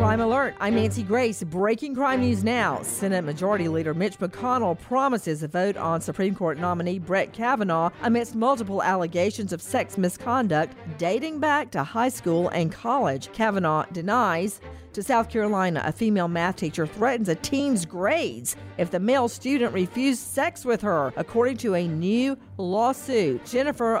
Crime Alert. I'm Nancy Grace. Breaking crime news now. Senate Majority Leader Mitch McConnell promises a vote on Supreme Court nominee Brett Kavanaugh amidst multiple allegations of sex misconduct dating back to high school and college. Kavanaugh denies. To South Carolina, a female math teacher threatens a teen's grades if the male student refused sex with her, according to a new lawsuit. Jennifer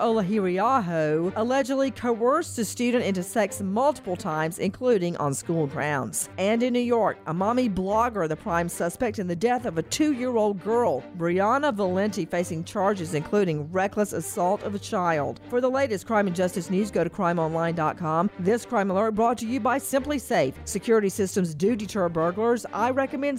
Olahiriaho allegedly coerced a student into sex multiple times, including on school grounds. And in New York, a mommy blogger, the prime suspect in the death of a two year old girl, Brianna Valenti, facing charges including reckless assault of a child. For the latest crime and justice news, go to crimeonline.com. This crime alert brought to you by SimpliSafe. Security systems do deter burglars. I recommend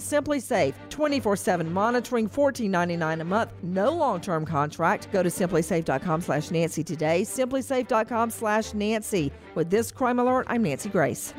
SimpliSafe. 24 7 monitoring, $14.99 a month, no long term contract. Go to simplisafe.com slash Nancy today. Simplisafe.com slash Nancy. With this crime alert, I'm Nancy Grace.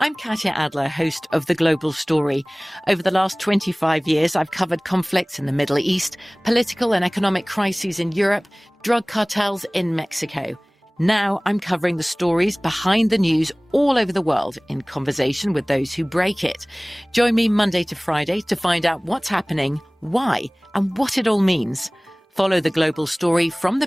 I'm Katya Adler, host of The Global Story. Over the last 25 years, I've covered conflicts in the Middle East, political and economic crises in Europe, drug cartels in Mexico. Now I'm covering the stories behind the news all over the world in conversation with those who break it. Join me Monday to Friday to find out what's happening, why, and what it all means. Follow the global story from the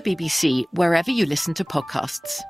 BBC wherever you listen to podcasts.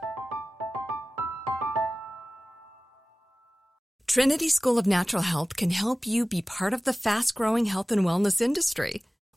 Trinity School of Natural Health can help you be part of the fast growing health and wellness industry.